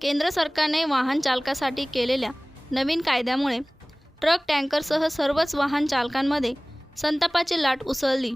केंद्र सरकारने वाहन चालकासाठी केलेल्या नवीन कायद्यामुळे ट्रक टँकरसह सर्वच वाहन चालकांमध्ये संतापाची लाट उसळली.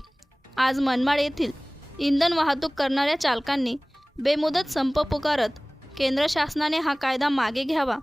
आज मनमाड येथील इंधन वाहतूक करणाऱ्या चालकांनी बेमुदत संप पुकारत केंद्र शासनाने हा कायदा मागे घ्यावा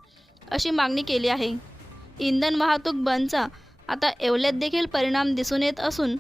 अशी मागणी केली आहे. इंधन वाहतूक बंदचा आता एवढ्यात देखील परिणाम दिसून येत असून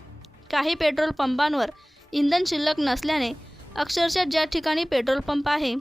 काही पेट्रोल पंपांवर इंधन शिल्लक नसल्याने अक्षरशः ज्या ठिकाणी पेट्रोल पंप आहे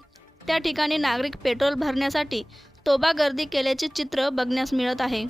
त्या ठिकाणी नागरिक पेट्रोल भरण्यासाठी तोबा गर्दी केल्याचे चित्र बघण्यास मिळत आहे.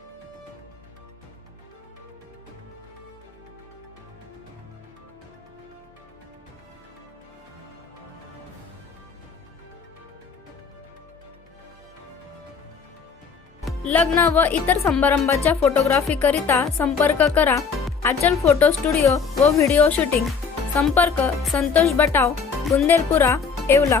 लग्न व इतर समारंभाच्या फोटोग्राफीकरिता संपर्क करा. अचल फोटो स्टुडिओ व व्हिडिओ शूटिंग संपर्क संतोष बटाव बुंदेलपुरा येवला.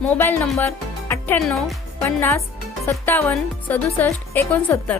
मोबाईल नंबर अठ्ठ्याण्णव पन्नास सत्तावन्न सदुसष्ट एकोणसत्तर.